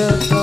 the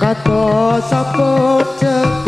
Kato sapo cek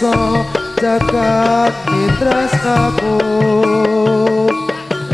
rasa cekap mitrasaku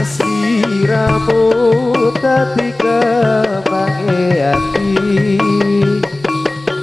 Sira putati kebahagiaan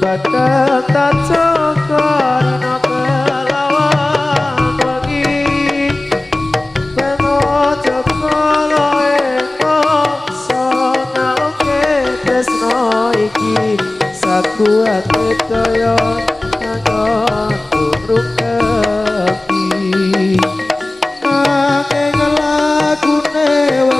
Batal tak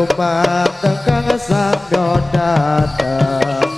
suka dumateng kang samyo dateng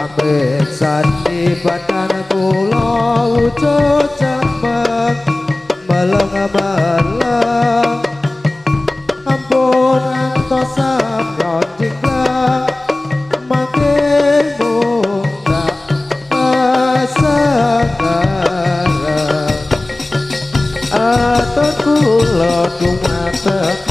Ambil sandi badan kula wujud